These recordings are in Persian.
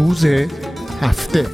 روز هفته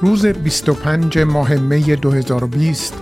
روز 25 ماه می 2020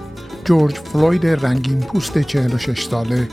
جورج فلوید رنگین پوست 46 ساله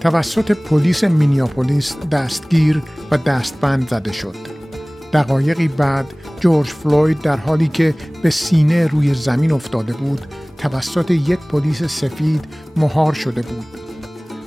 توسط پلیس مینیاپولیس دستگیر و دستبند زده شد. دقایقی بعد جورج فلوید در حالی که به سینه روی زمین افتاده بود توسط یک پلیس سفید مهار شده بود.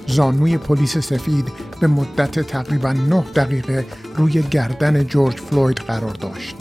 زانوی پلیس سفید به مدت تقریبا 9 دقیقه روی گردن جورج فلوید قرار داشت.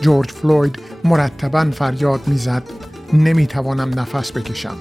جورج فلوید مرتبا فریاد می‌زد نمی‌توانم نفس بکشم.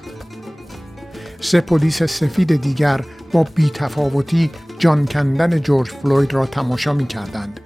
سه پلیس سفید دیگر با بیتفاوتی جان کندن جورج فلوید را تماشا می کردند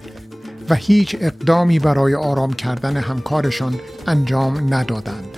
و هیچ اقدامی برای آرام کردن همکارشان انجام ندادند.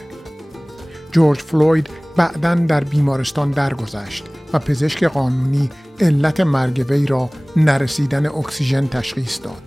جورج فلوید بعدا در بیمارستان درگذشت و پزشک قانونی علت مرگ وی را نرسیدن اکسیژن تشخیص داد.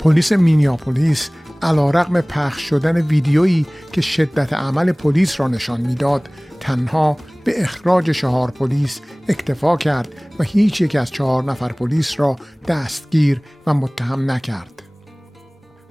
پلیس مینیاپولیس رقم پخش شدن ویدیویی که شدت عمل پلیس را نشان می‌داد تنها به اخراج چهار پلیس اکتفا کرد و هیچ یک از چهار نفر پلیس را دستگیر و متهم نکرد.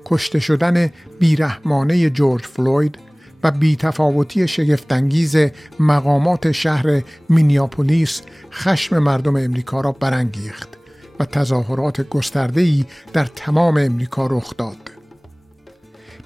کشته شدن بیرحمانه جورج فلوید و بیتفاوتی شگفتانگیز مقامات شهر مینیاپولیس خشم مردم امریکا را برانگیخت و تظاهرات گسترده‌ای در تمام امریکا رخ داد.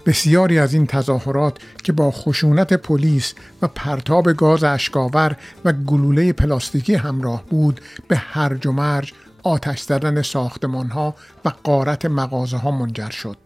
بسیاری از این تظاهرات که با خشونت پلیس و پرتاب گاز اشکاور و گلوله پلاستیکی همراه بود به هرج و مرج آتش زدن ساختمان ها و قارت مغازه ها منجر شد.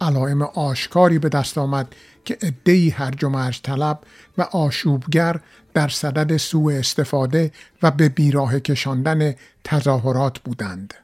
علائم آشکاری به دست آمد که ادهی هرج و مرج طلب و آشوبگر در صدد سوء استفاده و به بیراه کشاندن تظاهرات بودند.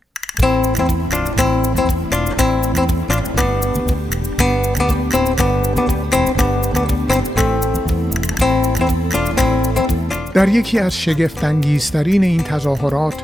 در یکی از شگفتانگیزترین این تظاهرات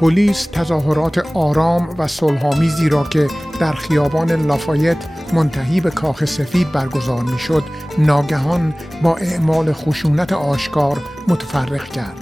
پلیس تظاهرات آرام و صلحآمیزی را که در خیابان لافایت منتهی به کاخ سفید برگزار می‌شد ناگهان با اعمال خشونت آشکار متفرق کرد.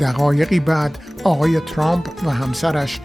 دقایقی بعد آقای ترامپ و همسرش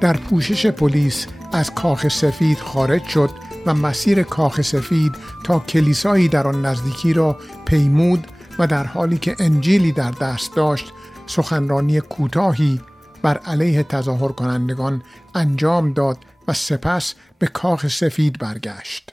در پوشش پلیس از کاخ سفید خارج شد و مسیر کاخ سفید تا کلیسایی در آن نزدیکی را پیمود و در حالی که انجیلی در دست داشت سخنرانی کوتاهی بر علیه تظاهر کنندگان انجام داد و سپس به کاخ سفید برگشت.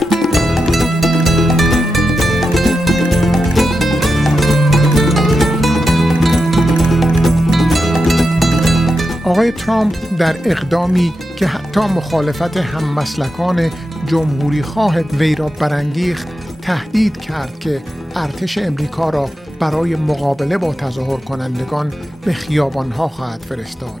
آقای ترامپ در اقدامی که حتی مخالفت هممسلکان جمهوری خواه وی را برانگیخت تهدید کرد که ارتش امریکا را برای مقابله با تظاهر کنندگان به خیابانها خواهد فرستاد.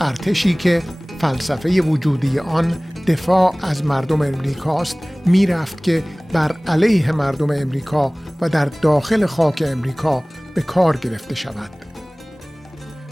ارتشی که فلسفه وجودی آن دفاع از مردم امریکاست می‌رفت که بر علیه مردم امریکا و در داخل خاک امریکا به کار گرفته شود.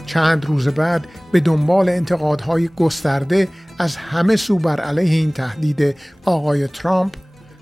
چند روز بعد به دنبال انتقادهای گسترده از همه سو بر علیه این تهدید آقای ترامپ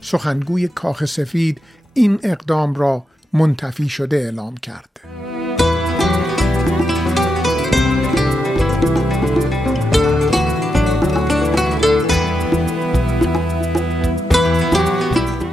سخنگوی کاخ سفید این اقدام را منتفی شده اعلام کرد.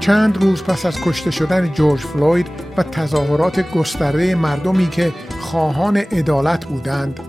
چند روز پس از کشته شدن جورج فلوید و تظاهرات گسترده مردمی که خواهان عدالت بودند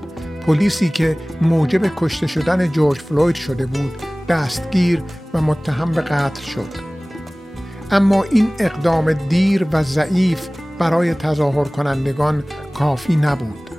پلیسی که موجب کشته شدن جورج فلوید شده بود دستگیر و متهم به قتل شد اما این اقدام دیر و ضعیف برای تظاهر کنندگان کافی نبود.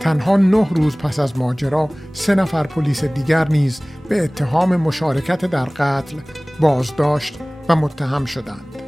تنها نه روز پس از ماجرا سه نفر پلیس دیگر نیز به اتهام مشارکت در قتل بازداشت و متهم شدند.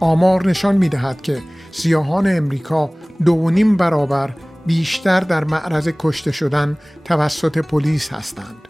آمار نشان می دهد که سیاهان امریکا دو نیم برابر بیشتر در معرض کشته شدن توسط پلیس هستند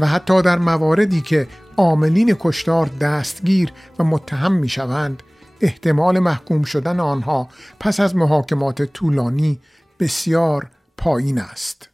و حتی در مواردی که عاملین کشتار دستگیر و متهم می شوند احتمال محکوم شدن آنها پس از محاکمات طولانی بسیار پایین است.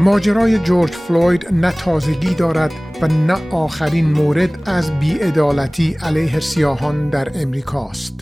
ماجرای جورج فلوید نه تازگی دارد و نه آخرین مورد از بیعدالتی علیه سیاهان در امریکاست.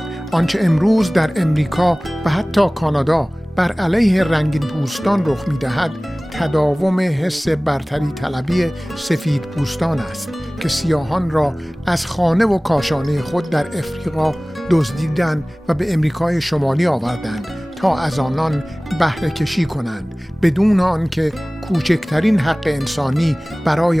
آنچه امروز در امریکا و حتی کانادا بر علیه رنگین پوستان رخ می دهد تداوم حس برتری طلبی سفید پوستان است که سیاهان را از خانه و کاشانه خود در افریقا دزدیدند و به امریکای شمالی آوردند تا از آنان بهره کشی کنند بدون آنکه کوچکترین حق انسانی برای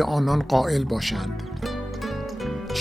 آنان قائل باشند.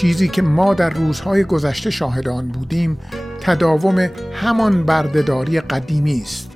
چیزی که ما در روزهای گذشته شاهدان بودیم تداوم همان بردهداری قدیمی است.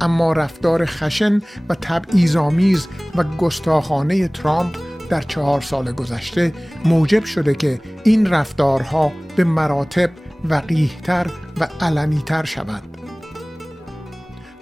اما رفتار خشن و تبعیض‌آمیز و گستاخانه ترامپ در چهار سال گذشته موجب شده که این رفتارها به مراتب وقیهتر و علنیتر شود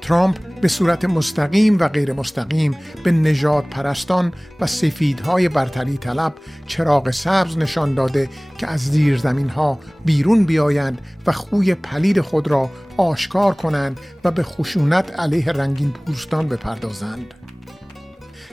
ترامپ به صورت مستقیم و غیر مستقیم به نجات پرستان و سفیدهای برتری طلب چراغ سبز نشان داده که از زیر زمین ها بیرون بیایند و خوی پلید خود را آشکار کنند و به خشونت علیه رنگین پوستان بپردازند.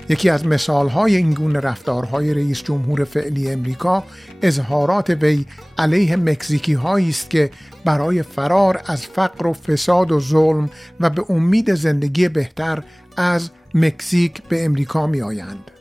یکی از مثالهای این گونه رفتارهای رئیس جمهور فعلی امریکا اظهارات وی علیه مکزیکی هایی است که برای فرار از فقر و فساد و ظلم و به امید زندگی بهتر از مکزیک به امریکا می آیند.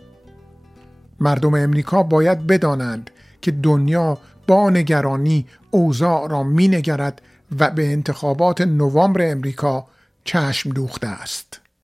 مردم امریکا باید بدانند که دنیا با نگرانی اوضاع را می نگرد و به انتخابات نوامبر امریکا چشم دوخته است.